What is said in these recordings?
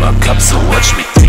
my cup, so watch me.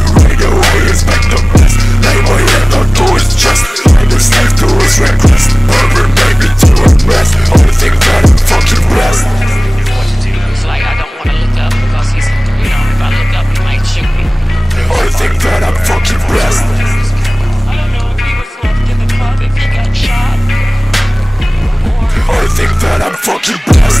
fucking best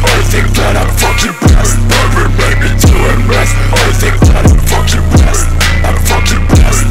I think that I'm fucking best Never made me do it rest I think that I'm fucking best I'm fucking best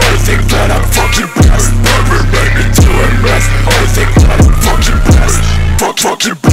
I think that I'm fucking best Never made me do it rest I think that I'm fucking best Fuck fucking best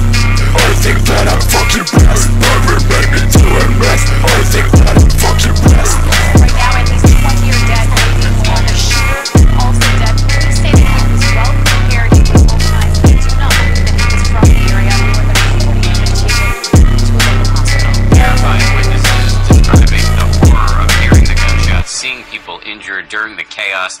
during the chaos.